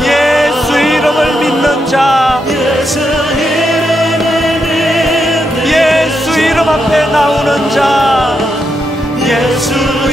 예수 이름을 믿는 자 예수 이름 앞에 나오는 자 예수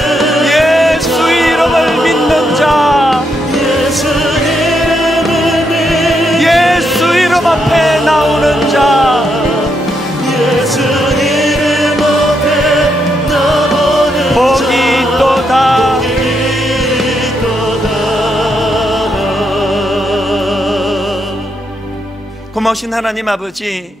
고마우신 하나님 아버지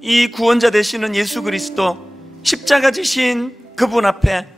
이 구원자 되시는 예수 그리스도 십자가 지신 그분 앞에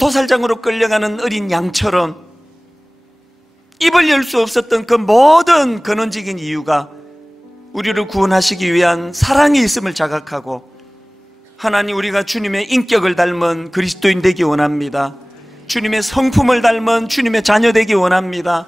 도살장으로 끌려가는 어린 양처럼 입을 열 수 없었던 그 모든 근원적인 이유가 우리를 구원하시기 위한 사랑이 있음을 자각하고 하나님 우리가 주님의 인격을 닮은 그리스도인 되기 원합니다. 주님의 성품을 닮은 주님의 자녀 되기 원합니다.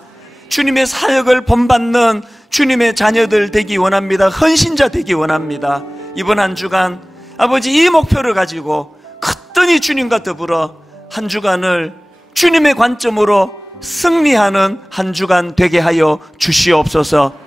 주님의 사역을 본받는 주님의 자녀들 되기 원합니다. 헌신자 되기 원합니다. 이번 한 주간 아버지 이 목표를 가지고 커더니 주님과 더불어 한 주간을 주님의 관점으로 승리하는 한 주간 되게 하여 주시옵소서.